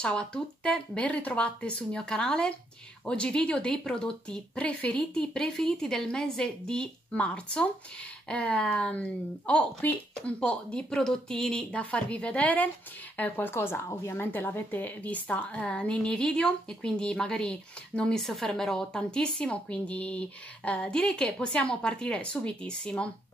Ciao a tutte, ben ritrovate sul mio canale. Oggi video dei prodotti preferiti, preferiti del mese di marzo. Ehm, ho qui un po' di prodottini da farvi vedere, eh, qualcosa ovviamente l'avete vista eh, nei miei video e quindi magari non mi soffermerò tantissimo, quindi eh, direi che possiamo partire subitissimo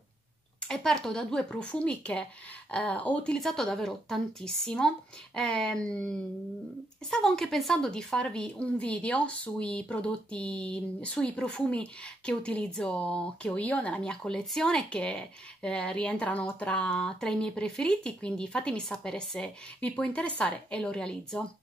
e parto da due profumi che eh, ho utilizzato davvero tantissimo. Ehm, stavo anche pensando di farvi un video sui prodotti, sui profumi che utilizzo, che ho io nella mia collezione, che eh, rientrano tra, tra i miei preferiti, quindi fatemi sapere se vi può interessare e lo realizzo.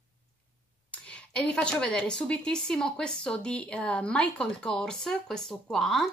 E vi faccio vedere subitissimo questo di uh, Michael Kors, questo qua,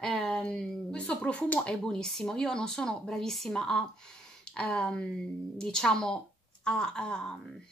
Um, questo profumo è buonissimo. Io non sono bravissima a, um, diciamo, a, um,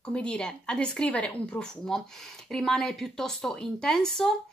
come dire, a descrivere un profumo. Rimane piuttosto intenso,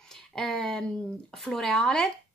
floreale,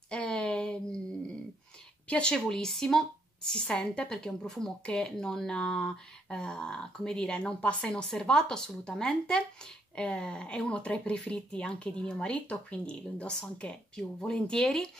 piacevolissimo. Si sente perché è un profumo che non, uh, come dire, non passa inosservato assolutamente eh, è uno tra i preferiti anche di mio marito, quindi lo indosso anche più volentieri.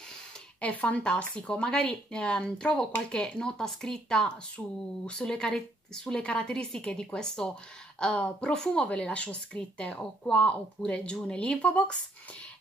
È fantastico, magari ehm, trovo qualche nota scritta su, sulle, car- sulle, caratteristiche di questo uh, profumo, ve le lascio scritte o qua oppure giù nell'info box.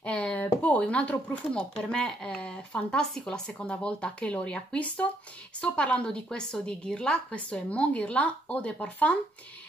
Eh, poi un altro profumo per me è fantastico, la seconda volta che lo riacquisto. Sto parlando di questo di Guerlain, questo è Mon Guerlain Eau de Parfum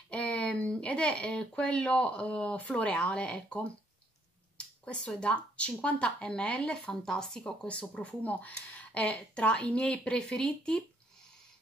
ehm, ed è eh, quello eh, floreale, ecco. Questo è da 50 ml, fantastico, questo profumo è tra i miei preferiti,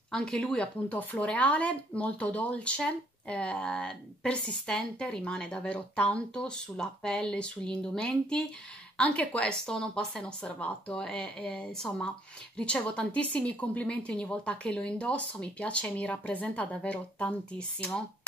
anche lui appunto floreale, molto dolce, eh, persistente, rimane davvero tanto sulla pelle, sugli indumenti, anche questo non passa inosservato e, e, insomma ricevo tantissimi complimenti ogni volta che lo indosso, mi piace e mi rappresenta davvero tantissimo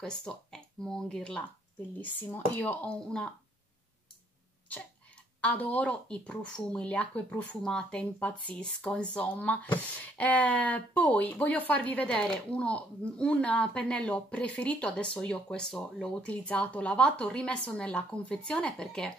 questo è Monghirla, bellissimo. Io ho una... adoro i profumi, le acque profumate, impazzisco, insomma. Eh, poi voglio farvi vedere uno, un pennello preferito, adesso io questo l'ho utilizzato, lavato, rimesso nella confezione perché...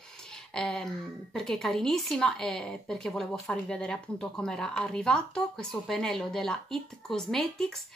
Ehm, perché è carinissima e perché volevo farvi vedere appunto come era arrivato questo pennello della It Cosmetics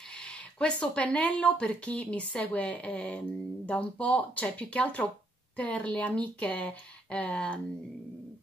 questo pennello, per chi mi segue eh, da un po', cioè più che altro per le amiche ehm,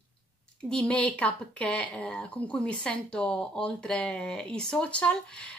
di make-up eh, con cui mi sento oltre i social,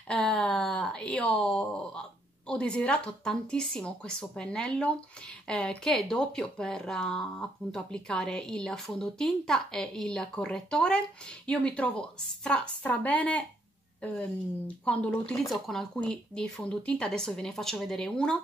eh, io ho desiderato tantissimo questo pennello eh, che è doppio per uh, appunto applicare il fondotinta e il correttore. Io mi trovo stra, stra bene ehm, quando lo utilizzo con alcuni dei fondotinta, adesso ve ne faccio vedere uno,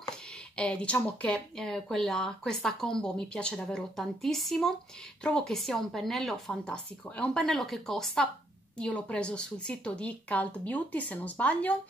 eh, diciamo che eh, quella, questa combo mi piace davvero tantissimo, trovo che sia un pennello fantastico, è un pennello che costa, io l'ho preso sul sito di Cult Beauty se non sbaglio,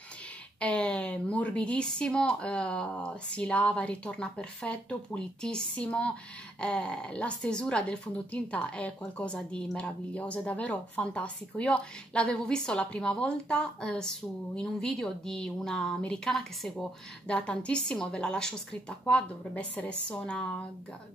è morbidissimo, eh, si lava, ritorna perfetto, pulitissimo, eh, la stesura del fondotinta è qualcosa di meraviglioso, è davvero fantastico. Io l'avevo visto la prima volta eh, su, in un video di una americana che seguo da tantissimo, ve la lascio scritta qua, dovrebbe essere Sona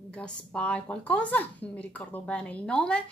Gaspar qualcosa, non mi ricordo bene il nome,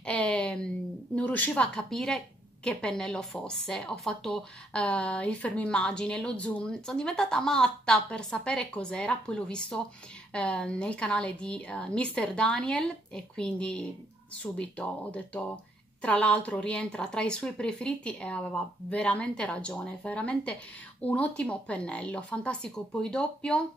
ehm, non riuscivo a capire che pennello fosse. Ho fatto uh, il fermo immagine, lo zoom, sono diventata matta per sapere cos'era, poi l'ho visto uh, nel canale di eh, Mr. Daniel e quindi subito ho detto tra l'altro rientra tra i suoi preferiti e aveva veramente ragione, veramente un ottimo pennello, fantastico poi doppio,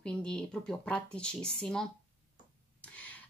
quindi proprio praticissimo.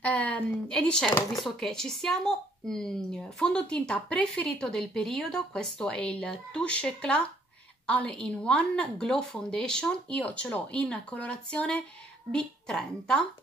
Ehm, e dicevo, visto che ci siamo, mm, fondotinta preferito del periodo, questo è il Touche Eclat All in One Glow Foundation, io ce l'ho in colorazione B30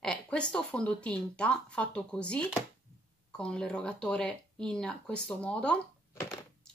e questo fondotinta fatto così con l'erogatore in questo modo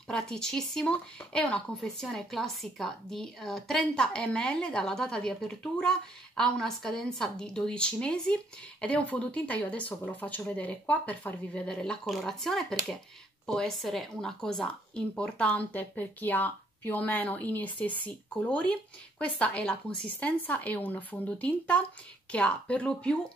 praticissimo, è una confezione classica di eh, 30 ml dalla data di apertura ha una scadenza di 12 mesi ed è un fondotinta, io adesso ve lo faccio vedere qua per farvi vedere la colorazione perché può essere una cosa importante per chi ha più o meno i miei stessi colori. Questa è la consistenza, è un fondotinta che ha per lo più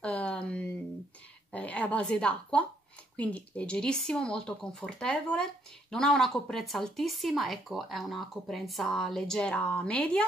ehm, è a base d'acqua, quindi leggerissimo, molto confortevole, non ha una coprenza altissima, ecco è una coprenza leggera media,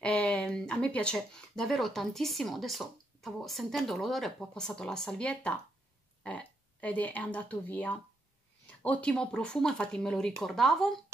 eh, a me piace davvero tantissimo, adesso stavo sentendo l'odore, poi ho passato la salvietta eh, ed è andato via. Ottimo profumo, infatti me lo ricordavo,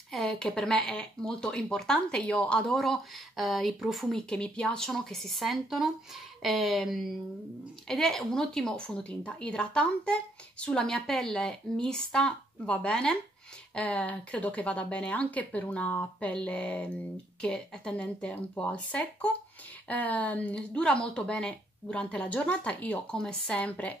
eh, che per me è molto importante. Io adoro eh, i profumi che mi piacciono, che si sentono ehm, ed è un ottimo fondotinta idratante sulla mia pelle mista va bene. Eh, credo che vada bene anche per una pelle mm, che è tendente un po' al secco. Ehm, dura molto bene durante la giornata. Io, come sempre,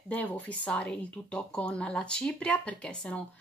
devo fissare il tutto con la cipria perché se no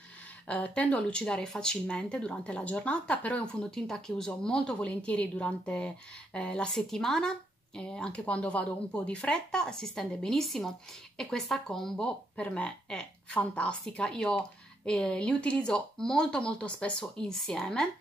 eh, tendo a lucidare facilmente durante la giornata, però è un fondotinta che uso molto volentieri durante eh, la settimana. Eh, anche quando vado un po' di fretta si stende benissimo e questa combo per me è fantastica io eh, li utilizzo molto molto spesso insieme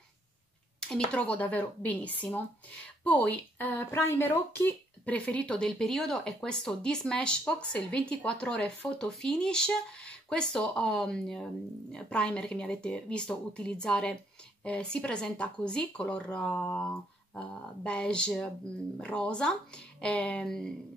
e mi trovo davvero benissimo poi eh, primer occhi preferito del periodo è questo di Smashbox il 24 ore photo finish questo um, primer che mi avete visto utilizzare eh, si presenta così, color uh, uh, beige um, rosa, ehm,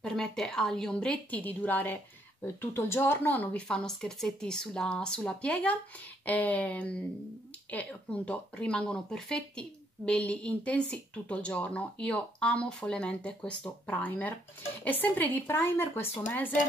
permette agli ombretti di durare eh, tutto il giorno, non vi fanno scherzetti sulla, sulla piega ehm, e appunto rimangono perfetti, belli, intensi tutto il giorno. Io amo follemente questo primer. E sempre di primer questo mese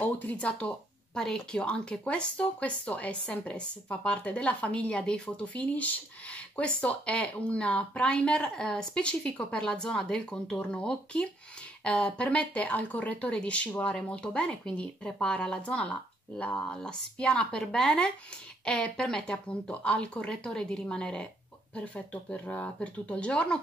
ho utilizzato parecchio anche questo, questo è sempre, fa parte della famiglia dei photo finish, questo è un primer eh, specifico per la zona del contorno occhi, eh, permette al correttore di scivolare molto bene, quindi prepara la zona, la, la, la spiana per bene e permette appunto al correttore di rimanere perfetto per, per, tutto il giorno.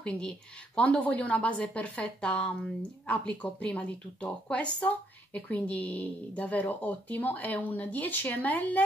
Quindi quando voglio una base perfetta mh, mm, applico prima di tutto questo e quindi davvero ottimo. È un 10 ml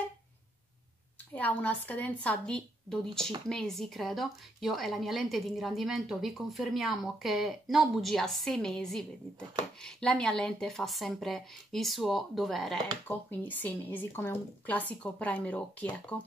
e ha una scadenza di 12 mesi credo. Io e la mia lente di ingrandimento vi confermiamo che no bugia 6 mesi vedete che la mia lente fa sempre il suo dovere ecco quindi 6 mesi come un classico primer occhi ecco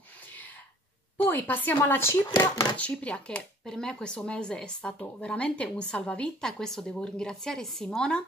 poi passiamo alla cipria, una cipria che per me questo mese è stato veramente un salvavita e questo devo ringraziare Simona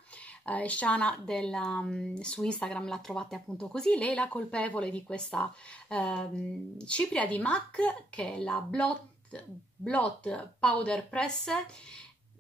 eh, Shana della, um, su Instagram la trovate appunto così, lei è la colpevole di questa um, cipria di MAC che è la Blot, Blot Powder Press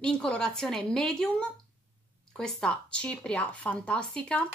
in colorazione medium, questa cipria fantastica,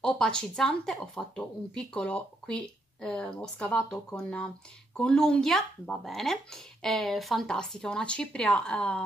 opacizzante, ho fatto un piccolo qui, eh, ho scavato con, con l'unghia, va bene, è fantastica, una cipria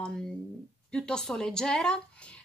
um, piuttosto leggera,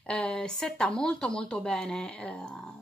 eh, setta molto molto bene eh,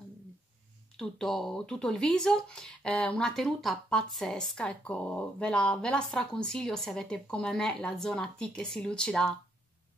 tutto, tutto, il viso, eh, una tenuta pazzesca, ecco, ve la, ve la straconsiglio se avete come me la zona T che si lucida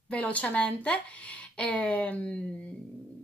velocemente. Ehm,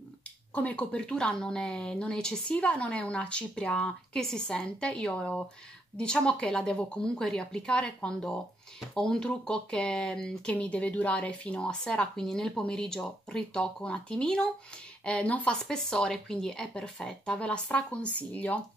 come copertura non è, non è, eccessiva, non è una cipria che si sente, io diciamo che la devo comunque riapplicare quando ho un trucco che, che, mi deve durare fino a sera quindi nel pomeriggio ritocco un attimino eh, non fa spessore quindi è perfetta. Ve la straconsiglio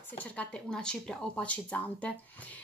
se cercate una cipria opacizzante.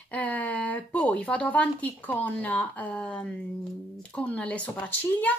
Eh, poi vado avanti con, ehm, con le sopracciglia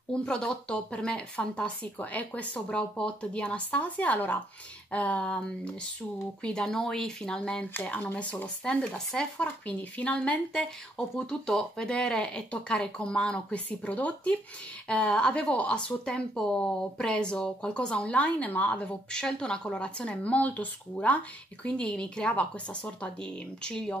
un prodotto per me fantastico è questo brow pot di Anastasia. Allora um, su qui da noi finalmente hanno messo lo stand da Sephora quindi finalmente ho potuto vedere e toccare con mano questi prodotti. Uh, avevo a suo tempo preso qualcosa online ma avevo scelto una colorazione molto scura e quindi mi creava questa sorta di ciglio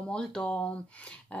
molto uh,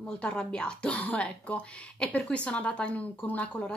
molto arrabbiato ecco. E per cui sono andata un, con una colorazione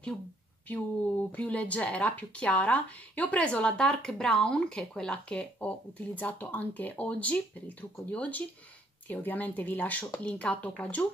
più più, più leggera, più chiara e ho preso la dark brown che è quella che ho utilizzato anche oggi per il trucco di oggi che ovviamente vi lascio linkato qua giù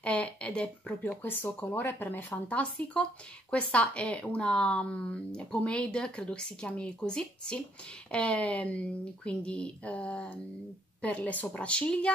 eh, ed è proprio questo colore per me fantastico. Questa è una um, pomade credo che si chiami così sì ehm, quindi ehm, per le sopracciglia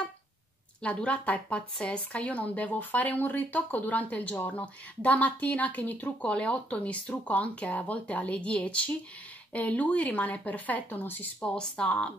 la durata è pazzesca, io non devo fare un ritocco durante il giorno, da mattina che mi trucco alle 8 e mi strucco anche a volte alle 10, eh, lui rimane perfetto, non si sposta,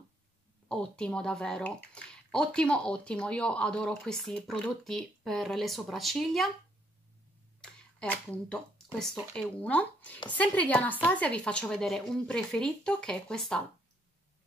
ottimo davvero, ottimo ottimo, io adoro questi prodotti per le sopracciglia. E appunto questo è uno. Sempre di Anastasia vi faccio vedere un preferito che è questa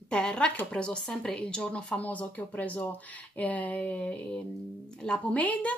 terra che ho preso sempre il giorno famoso che ho preso eh, la pomade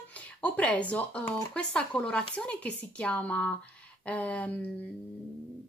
ho preso uh, questa colorazione che si chiama um,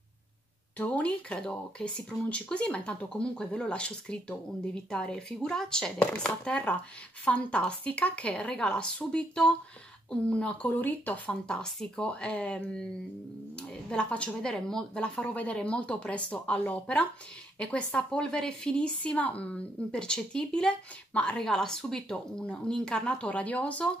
Tony credo che si pronunci così ma intanto comunque ve lo lascio scritto un evitare figuracce ed è questa terra fantastica che regala subito un colorito fantastico ehm, ve la faccio vedere ve la farò vedere molto presto all'opera. E questa polvere finissima mh, mm, impercettibile ma regala subito un, un incarnato radioso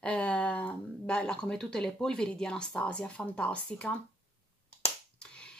eh, bella come tutte le polveri di Anastasia fantastica.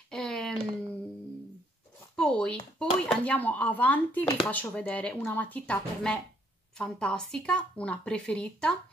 Ehm, poi, poi andiamo avanti vi faccio vedere una matita per me fantastica una preferita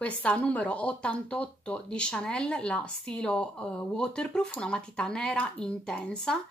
questa numero 88 di Chanel, la stilo uh, waterproof, una matita nera intensa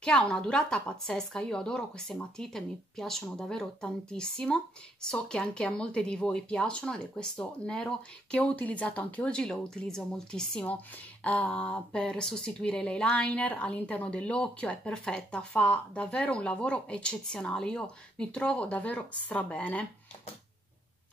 che ha una durata pazzesca. Io adoro queste matite, mi piacciono davvero tantissimo. So che anche a molte di voi piacciono ed è questo nero che ho utilizzato anche oggi, lo utilizzo moltissimo uh, per sostituire l'eyeliner all'interno dell'occhio, è perfetta, fa davvero un lavoro eccezionale. Io mi trovo davvero strabene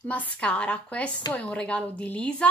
mascara. Questo è un regalo di Lisa.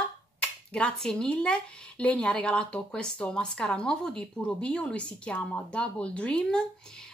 Grazie mille. Lei mi ha regalato questo mascara nuovo di puro bio. Lui si chiama Double Dream.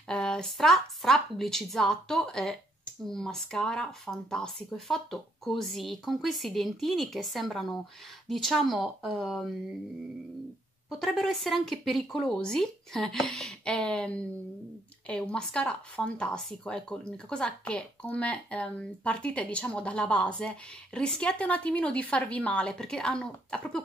Eh, stra, stra pubblicizzato. È un mascara fantastico. È fatto così con questi dentini che sembrano diciamo um, potrebbero essere anche pericolosi ehm, è un mascara fantastico ecco l'unica cosa che come ehm, partite diciamo dalla base rischiate un attimino di farvi male perché hanno ha proprio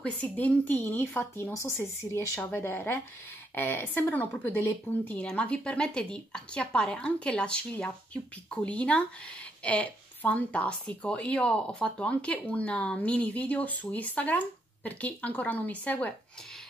questi dentini infatti non so se si riesce a vedere eh, sembrano proprio delle puntine ma vi permette di acchiappare anche la ciglia più piccolina è fantastico. Io ho fatto anche un mini video su Instagram per chi ancora non mi segue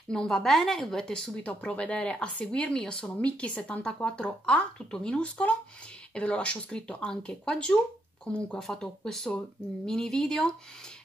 non va bene, dovete subito provvedere a seguirmi, io sono Mickey74A, tutto minuscolo, e ve lo lascio scritto anche qua giù, comunque ho fatto questo mini video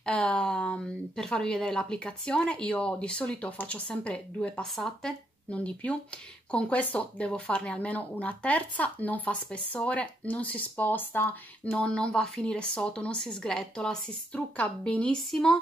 ehm, per farvi vedere l'applicazione, io di solito faccio sempre due passate, non di più, con questo devo farne almeno una terza, non fa spessore, non si sposta, non, non va a finire sotto, non si sgretola, si strucca benissimo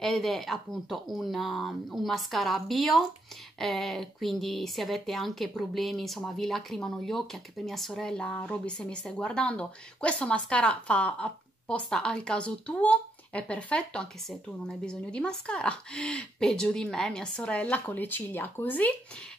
ed è appunto un, um, un mascara bio eh, quindi se avete anche problemi insomma vi lacrimano gli occhi anche per mia sorella Roby se mi stai guardando questo mascara fa apposta al caso tuo è perfetto anche se tu non hai bisogno di mascara peggio di me mia sorella con le ciglia così.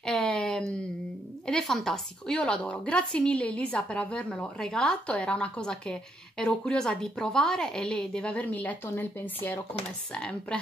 Ehm, ed è fantastico io lo adoro. Grazie mille Elisa per avermelo regalato. Era una cosa che ero curiosa di provare e lei deve avermi letto nel pensiero come sempre.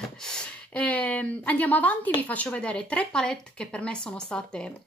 Ehm, andiamo avanti vi faccio vedere tre palette che per me sono state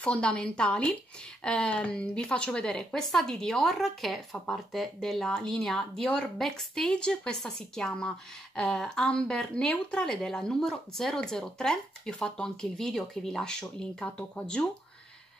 fondamentali. Eh, vi faccio vedere questa di Dior che fa parte della linea Dior Backstage, questa si chiama eh, Amber Neutral ed è la numero 003. Vi ho fatto anche il video che vi lascio linkato qua giù.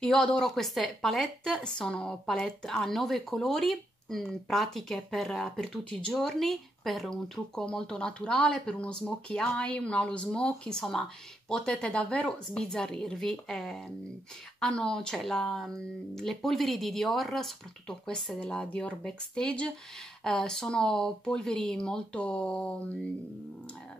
Io adoro queste palette, sono palette a nove colori, mh, mm, pratiche per, per tutti i giorni, per un trucco molto naturale, per uno smokey eye, un halo smoky, insomma potete davvero sbizzarrirvi. Eh, hanno, cioè, la, le polveri di Dior, soprattutto queste della Dior Backstage, eh, sono polveri molto, mm,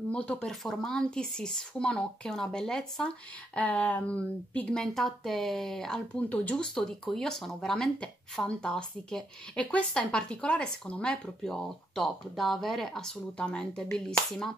molto performanti, si sfumano che è una bellezza, ehm, pigmentate al punto giusto, dico io, sono veramente fantastiche e questa in particolare secondo me è proprio top da avere assolutamente bellissima.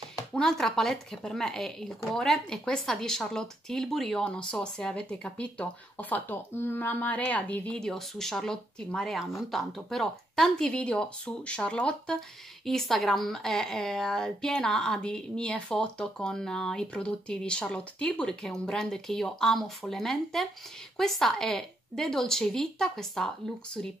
Un'altra palette che per me è il cuore è questa di Charlotte Tilbury. Io non so se avete capito ho fatto una marea di video su Charlotte marea non tanto però tanti video su Charlotte. Instagram è, è piena di mie foto con uh, i prodotti di Charlotte Tilbury che è un brand che io amo follemente. Questa è De Dolce Vita questa Luxury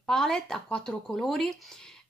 Palette a quattro colori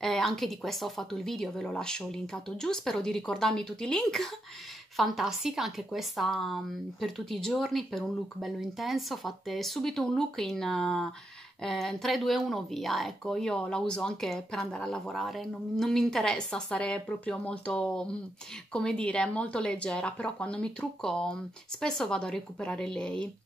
eh, anche di questo ho fatto il video, ve lo lascio linkato giù, spero di ricordarmi tutti i link. Fantastica, anche questa um, per tutti i giorni, per un look bello intenso, fate subito un look in... Uh, eh, 3, 2, 1 via, ecco, io la uso anche per andare a lavorare, non, non, mi interessa stare proprio molto, mm, come dire, molto leggera, però quando mi trucco mm, spesso vado a recuperare lei,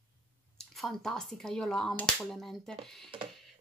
fantastica, io la amo follemente.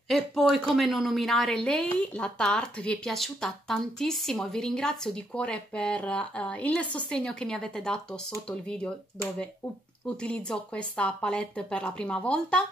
E poi come non nominare lei, la Tarte vi è piaciuta tantissimo e vi ringrazio di cuore per uh, il sostegno che mi avete dato sotto il video dove utilizzo questa palette per la prima volta.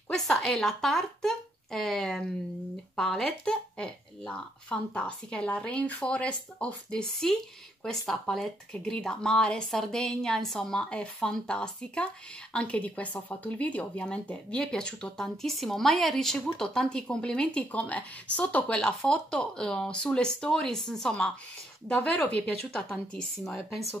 Questa è la Tarte ehm, palette, è la fantastica, è la Rainforest of the Sea, questa palette che grida mare, Sardegna, insomma è fantastica, anche di questa ho fatto il video, ovviamente vi è piaciuto tantissimo, ma hai ricevuto tanti complimenti come sotto quella foto, uh, sulle stories, insomma davvero vi è piaciuta tantissimo e penso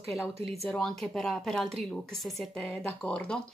che la utilizzerò anche per, per altri look se siete d'accordo.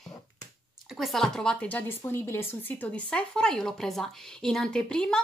Questa la trovate già disponibile sul sito di Sephora, io l'ho presa in anteprima.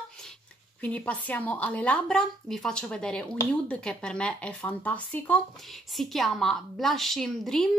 Quindi passiamo alle labbra, vi faccio vedere un nude che per me è fantastico, si chiama Blushing Dream,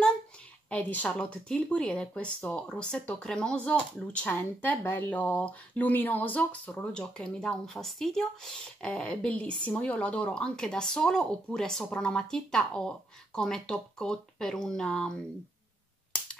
è di Charlotte Tilbury ed è questo rossetto cremoso, lucente, bello luminoso, questo orologio che mi dà un fastidio, è bellissimo, io lo adoro anche da solo oppure sopra una matita o come top coat per un... Um,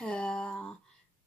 uh,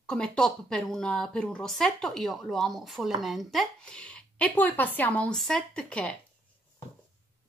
come top per un, per un rossetto, io lo amo follemente. E poi passiamo a un set che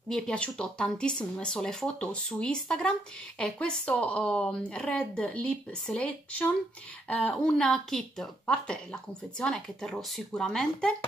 vi è piaciuto tantissimo, ho messo le foto su Instagram, è questo um, Red Lip Selection, uh, un kit, parte la confezione che terrò sicuramente,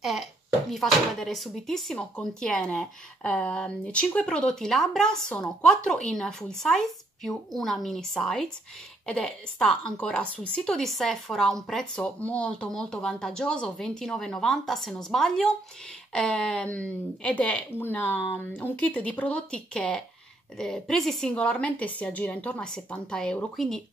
e vi faccio vedere subitissimo, contiene um, 5 prodotti labbra, sono 4 in full size più una mini size ed è, sta ancora sul sito di Sephora a un prezzo molto molto vantaggioso, 29,90 se non sbaglio, ehm, ed è una, un kit di prodotti che eh, presi singolarmente si aggira intorno ai 70 euro, quindi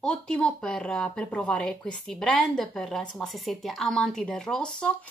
ottimo per, per provare questi brand, per insomma se siete amanti del rosso.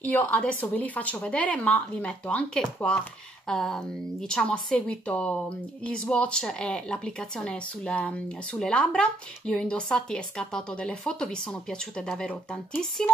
Io adesso ve li faccio vedere, ma vi metto anche qua ehm, diciamo a seguito gli swatch e l'applicazione sulle, sulle labbra. Li ho indossati e scattato delle foto, vi sono piaciute davvero tantissimo.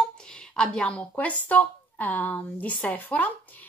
Abbiamo questo ehm, di Sephora,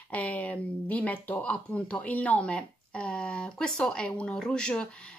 eh, vi metto appunto il nome Uh, questo è un rouge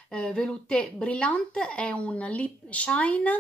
uh, velouté brillante, è un lip shine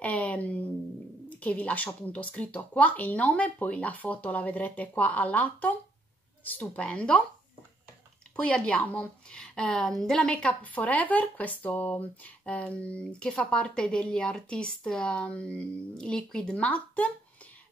ehm, che vi lascio appunto scritto qua il nome, poi la foto la vedrete qua al lato, stupendo. Poi abbiamo ehm, della Makeup Forever, questo ehm, che fa parte degli Artist ehm, Liquid Matte,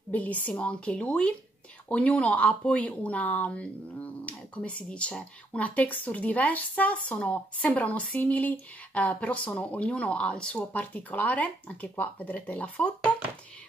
bellissimo anche lui. Ognuno ha poi una, mm, come si dice, una texture diversa, sono, sembrano simili, eh, però sono, ognuno ha il suo particolare, anche qua vedrete la foto.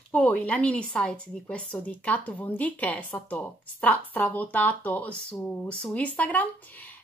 Poi la mini size di questo di Kat Von D che è stato stra stravotato su, su Instagram.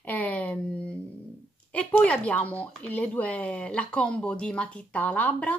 Ehm, e poi abbiamo due, la combo di matita labbra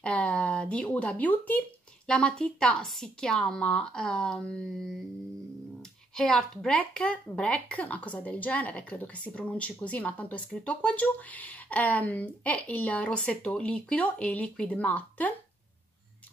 eh, di Uda Beauty. La matita si chiama um, Heart Break, Break, una cosa del genere, credo che si pronunci così, ma tanto è scritto qua giù. Um, è il rossetto liquido e liquid matte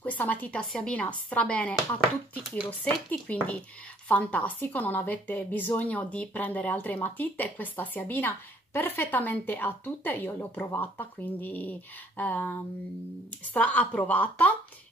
questa matita si abbina strabene a tutti i rossetti, quindi fantastico, non avete bisogno di prendere altre matite, questa si abbina perfettamente a tutte, io l'ho provata, quindi um, stra approvata,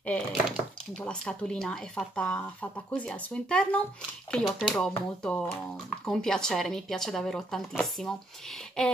appunto la scatolina è fatta, fatta così al suo interno, che io terrò molto con piacere, mi piace davvero tantissimo.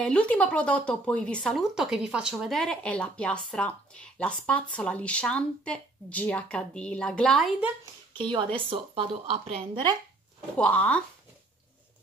L'ultimo prodotto poi vi saluto, che vi faccio vedere, è la piastra, la spazzola lisciante GHD, la Glide, che io adesso vado a prendere qua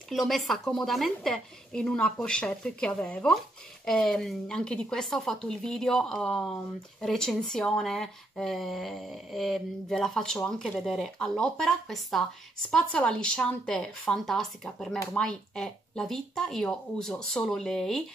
l'ho messa comodamente in una pochette che avevo. Eh, anche di questa ho fatto il video uh, recensione eh, e ve la faccio anche vedere all'opera. Questa spazzola lisciante fantastica per me ormai è la vita io uso solo lei.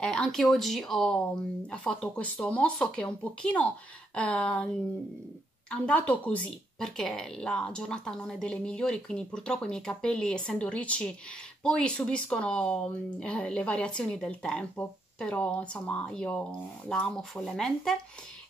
Eh, anche oggi ho, ho, fatto questo mosso che è un pochino ehm, andato così perché la giornata non è delle migliori, quindi purtroppo i miei capelli, essendo ricci, poi subiscono eh, le variazioni del tempo, però insomma io la amo follemente.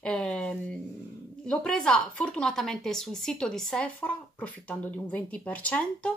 Eh, l'ho presa fortunatamente sul sito di Sephora, approfittando di un 20%.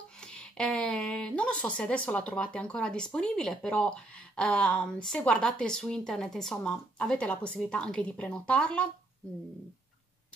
Eh, non lo so se adesso la trovate ancora disponibile, però eh, se guardate su internet, insomma, avete la possibilità anche di prenotarla. Mm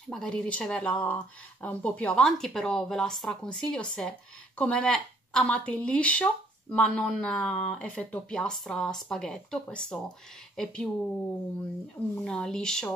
magari riceverla eh, un po' più avanti, però ve la straconsiglio se come me amate il liscio ma non uh, effetto piastra spaghetto, questo è più um, un liscio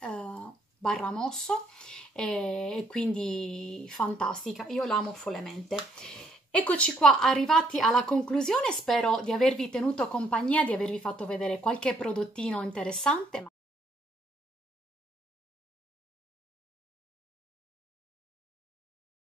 uh, barra mosso e, e quindi fantastica, io l'amo follemente. Eccoci qua arrivati alla conclusione, spero di avervi tenuto compagnia, di avervi fatto vedere qualche prodottino interessante.